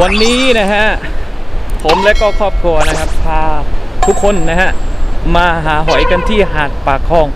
วันนี้นะฮะ ผมและก็ครอบครัวนะครับ พาทุกคนนะฮะ มาหาหอยกันที่หาดปากคลอง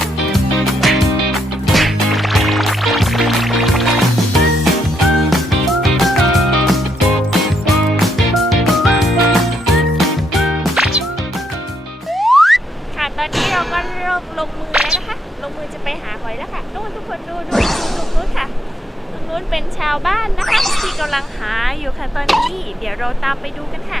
เดี๋ยวเราตามไปดูกันค่ะ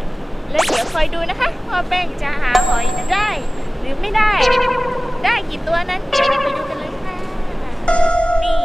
แล้วเดี๋ยวคอยดูนะคะว่าแป้งจะหาหอยนั้นได้ หรือไม่ได้ ได้กี่ตัวนั้นเดี๋ยวเราไปดูกันเลยค่ะ นี่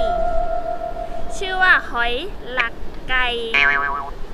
ชื่อว่าหอยหลักไก่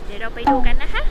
เดี๋ยวเราไปดูกันนะคะ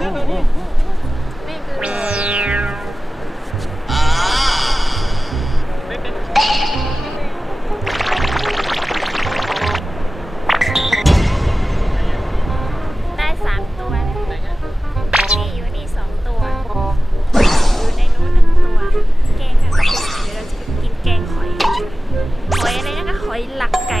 อะไรนะคะหอยหลักไก่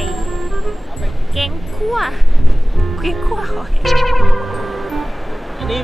แกงคั่วแกงคั่วหอยอันนี้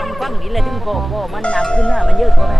มันกว้างนี้เลยถึงพอพอมันน้ำขึ้นหน้ามันเยอะกว่าไหม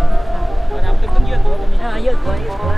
มาทำเป็นต้นยืดตัวตรงนี้อ่าเยอะกว่าเยอะกว่า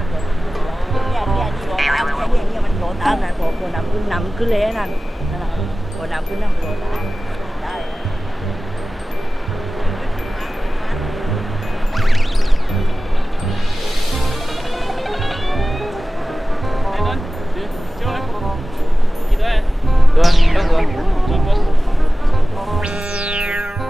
เนี่ยเนี่ยนี่รอน้ำเนี่ยเนี่ยมันรอน้ำนะพอพอน้ำขึ้นน้ำขึ้นเลยนั่นนั่นแหละพอน้ำขึ้นน้ำรอน้ำ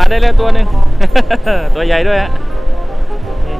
าได้แล้วตัวหนึ่ง ตัวใหญ่ด้วยฮะนี่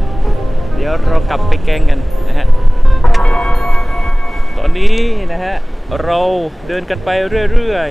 เดี๋ยวเรากลับไปแกงกันนะฮะ ตอนนี้นะฮะ เราเดินกันไปเรื่อย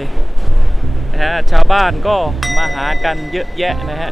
ๆนะฮะ ชาวบ้านก็มาหากันเยอะแยะนะฮะ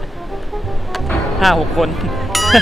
ห้าหกคน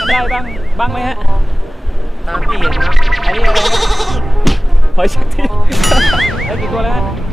ได้บ้างบ้างไหมฮะ ตามที่เห็นนะอันนี้อะไรนะหอยชักที่ได้กี่ตัวแล้วฮะพวกตัว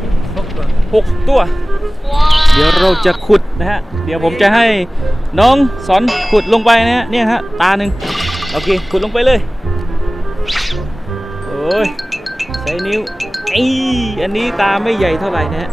หกตัว เดี๋ยวเราจะขุดนะฮะ เดี๋ยวผมจะให้น้องสอนขุดลงไปนะฮะ เนี่ยฮะ ตาหนึ่งโอเค ขุดลงไปเลย โอ้ย ใช้นิ้วอีอันนี้ตาไม่ใหญ่เท่าไหร่นะฮะ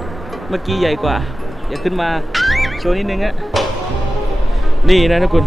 เมื่อกี้ใหญ่กว่าเดี๋ยวขึ้นมาโชว์นิดนึงฮะ นี่นะทุกคน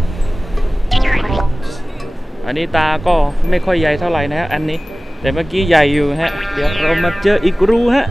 อันนี้ตาก็ไม่ค่อยใหญ่เท่าไหร่นะฮะ อันนี้ แต่เมื่อกี้ใหญ่อยู่ฮะ เดี๋ยวเรามาเจออีกรูฮะ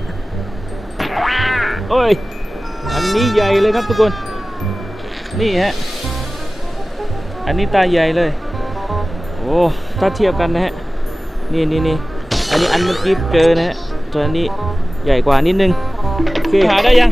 โอ้ย อันนี้ใหญ่เลยครับทุกคน นี่ฮะ อันนี้ตาใหญ่เลย โอ้ ถ้าเทียบกันนะฮะ นี่นี่นี่ อันนี้อันเมื่อกี้เจอนะฮะส่วนอันนี้ใหญ่กว่านิดนึง โอเค หาได้ยัง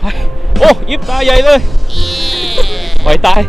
ไปโอ้ ยิบตาใหญ่เลยปล่อยตาย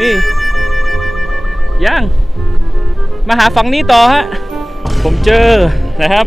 นี่ยังมาหาฝั่งนี้ต่อฮะ ผมเจอนะครับ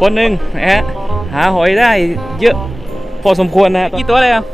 คนหนึ่งนะฮะ หาหอยได้เยอะพอสมควรนะฮะกี่ตัวเลยอะ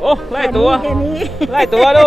โอ้ไล่ตัวแค่นี้ไล่ตัวดู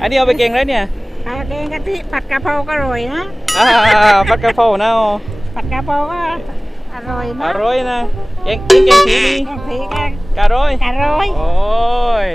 อันนี้เอาไปเก่งแล้วเนี่ยปลาแกงกะทิผัดกะเพราก็อร่อยนะอ่าปัดกระเพรานะอ๋อผัดกะเพราก็อร่อยอนะร่อยนะเก่งเก่งเก่งสีนี้แกงสีแกงกะร้อยอร่อยโอ้ย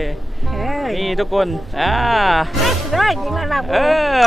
เอ้ยนี่ทุกคนอ่าอร่อยจริงแล้วเราเออ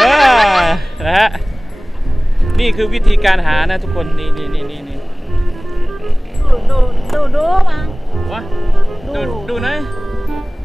เออนะฮะ นี่คือวิธีการหานะทุกคนนี่นี่นี่นี่นี่ดูดูดูดูมาวะดูดูหน่อย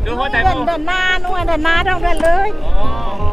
ดูหัวใจเดิเป้านเดินหน้านู่นเดินหน้าต้องเดินเลยอ๋อ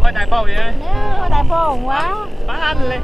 หัวใจเป้าอยู่ไหนเนี่ยได้พ่อของว้าบ้านเลย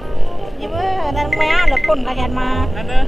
ยิ้มเอ้ยนั่นแม่หรือคนกันยันมานั่นเนอะ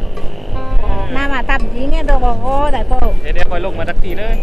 หน้ามาตัดจริงไงตัวบอกโอ้ได้พ่อเดี๋ยวเดี๋ยวคอยลงมาทักทีเลย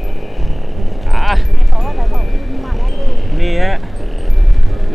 อ่าได้พ่อได้พ่อขึ้นมาแล้วดูนี่ฮะ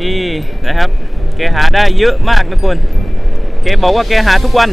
นี่นะครับ แกหาได้เยอะมากนะคุณแกบอกว่าแกหาทุกวัน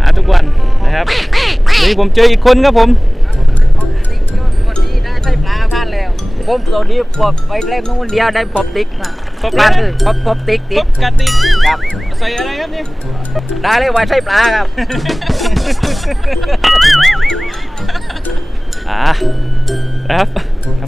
หาทุกวันนะครับนี่ผมเจออีกคนครับผมติ๊กวันนี้ได้ไส้ปลาพลาดแล้วผมตัวนี้ปอบไปเล่มนู้นเดียวได้ปอบติ๊กนะครบปลาแล้วเลยครบครบติ๊กครติ๊กบกระติกครับใส่อะไรครับนี่ได้เลยไว้ใช้ปลาครับอ่านะครับ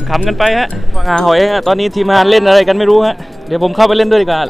ขำๆกันไปฮะว่างาหอยฮะตอนนี้ทีมงานเล่นอะไรกันไม่รู้ฮะ เดี๋ยวผมเข้าไปเล่นด้วยดีกว่า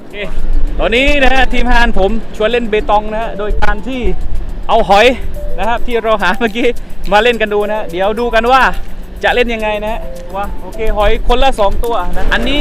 โอเคตอนนี้นะฮะทีมงานผมชวนเล่นเบตองนะฮะโดยการที่เอาหอยนะครับที่เราหาเมื่อกี้มาเล่นกันดูนะฮะเดี๋ยวดูกันว่าจะเล่นยังไงนะว่าโอเคหอยคนละสองตัวนะอันนี้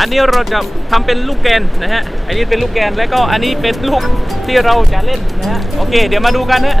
อันนี้เราจะทำเป็นลูกแกนนะฮะอันนี้เป็นลูกแกนแล้วก็อันนี้เป็นลูกที่เราจะเล่นนะฮะโอเค เดี๋ยวมาดูกันนะฮะ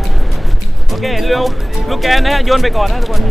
โอเคเร็วลูกแกนนะฮะโยนไปก่อนนะทุกคน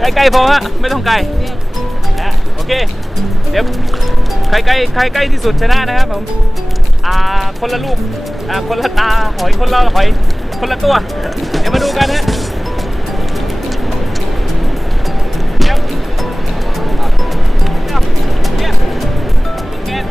ใกล้ๆพอฮะไม่ต้องไกลนะโอเค เดี๋ยวใครใกล้ใครใกล้ที่สุดชนะนะครับผมอ่าคนละลูกอ่าคนละตาหอยคนละหอยคนละตัว เดี๋ยวมาดูกันฮะเดี๋ยวเดี๋ยวเนี่ยลูกแกน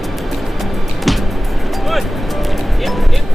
เฮ้ยอิ๊บอิ๊บ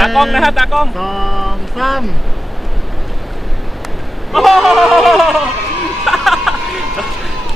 ตากล้องนะครับตากล้องสองสามโอ้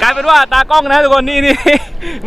กลายเป็นว่าตากล้องนะทุกคนนี่นี่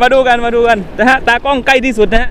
มาดูกันมาดูกันนะฮะตากล้องใกล้ที่สุดนะฮะ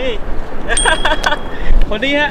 นี่ คนนี้ฮะ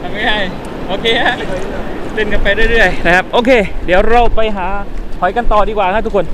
ทำไม่ายโอเคฮะเล่นกันไปเรื่อยๆนะครับ โอเค เดี๋ยวเราไปหาหอยกันต่อดีกว่านะทุกคน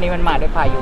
นี่มันมาด้วยพายุ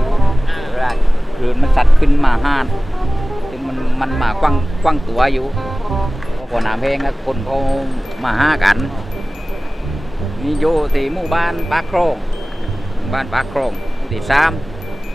อ่าเวลาคลื่นมันสัดขึ้นมาห้านถึงมันมันมากว้างกว้างตัวอยู่พอน้ำเพลงแล้วคนเขามาห้ากันนี่อยู่ที่หมู่บ้านปากโครงหมู่บ้านปากโครงหมู่ที่สาม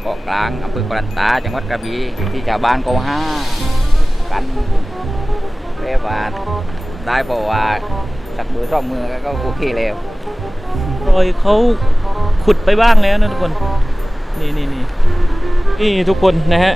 เกาะกลางอำเภอกรันตาจังหวัดกระบี่ที่ชาวบ้านเขาห้ากันเรียกว่าได้บอกว่าสักมือสองมือก็โอเคแล้วรอยเขา ขุดไปบ้างแล้วนะทุกคน นี่นี่นี่นี่ทุกคนนะฮะ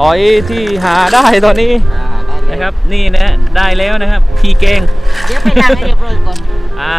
หอยที่หาได้ตอนนี้อ่าได้เลยนะครับ นี่นะฮะได้แล้วนะครับพีแกงเดี๋ยวไปล้างให้เรียบร้อยก่อนอ่า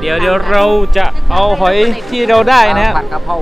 เดี๋ยวเดี๋ยวเราจะเอาหอยที่เราได้นะฮะผัดกะเพรา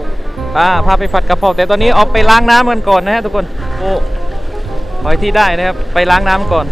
อ่าพาไปฝัดกระเพราแต่ตอนนี้เอาไปล้างน้ำกันก่อนนะฮะทุกคนโอ้หอยที่ได้นะครับ ไปล้างน้ำก่อน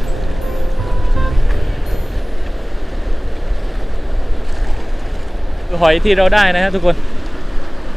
หอยที่เราได้นะฮะทุกคน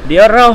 เดี๋ยวเรา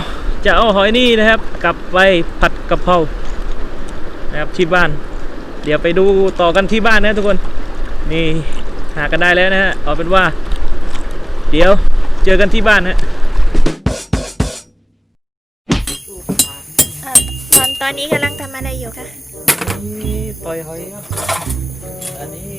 จะเอาหอยนี่นะครับ กลับไปผัดกะเพรานะครับที่บ้าน เดี๋ยวไปดูต่อกันที่บ้านนะทุกคนนี่หากันได้แล้วนะฮะเอาเป็นว่า เดี๋ยวเจอกันที่บ้านนะอะตอนตอนนี้กำลังทำอะไรอยู่คะนี่ปล่อยหอยครับอันนี้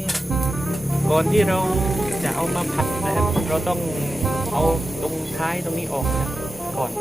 ก่อนที่เรา จะเอามาผัดนะครับ เราต้องเอาตรงท้ายตรงนี้ออกนะก่อน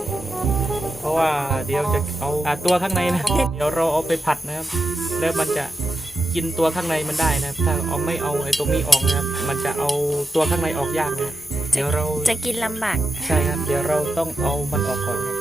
เพราะว่าเดี๋ยวจะเอาอ่าตัวข้างในนะ เดี๋ยวเราเอาไปผัดนะครับ แล้วมันจะกินตัวข้างในมันได้นะครับ ถ้าเอาไม่เอาไอ้ตรงนี้ออกนะครับ มันจะเอาตัวข้างในออกยากนะเดี๋ยวเราจะกินลำบากใช่ครับ เดี๋ยวเราต้องเอามันออกก่อนครับ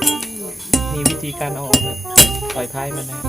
มีวิธีการเอาออกครับปล่อยท้ายมันนะ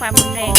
ความรุนแรง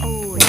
โอ้ย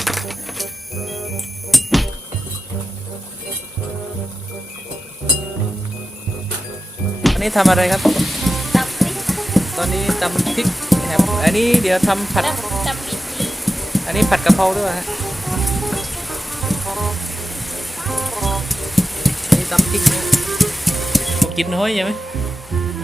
อันนี้ทำอะไรครับจำไม่ตอนนี้ตำพริกนะครับอันนี้เดี๋ยวทำผัดจำจำวิธีอันนี้ผัดกะเพราด้วยฮะอันนี้ตำพริกนะกินหอยใช่ไหม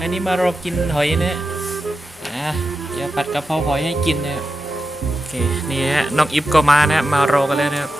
อันนี้มารอกินหอยนะ ฮะอะเดี๋ยวผัดกะเพราหอยให้กินนะครับโอเคนี่ฮะน้องอิฟก็มานะมารอกันแล้วนะครับ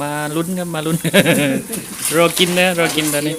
มาลุ้นครับมาลุ้นรอกินนะรอกินตอนนี้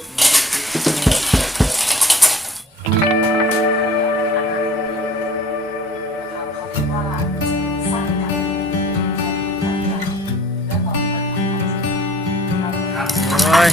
โอ้ย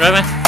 ร้อยไหม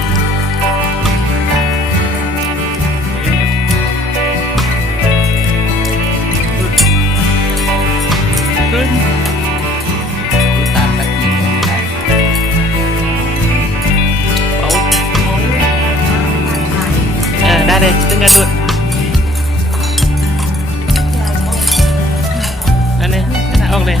เลย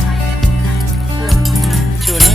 ชวนไหม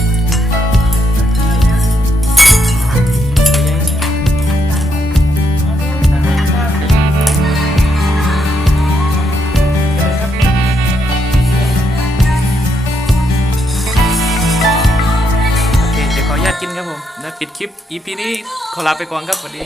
โอเคเดี๋ยวขออนุญาตกินครับผมนะปิดคลิป EP นี้ขอลาไปก่อนครับสวัสดี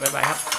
บ๊ายบายครับ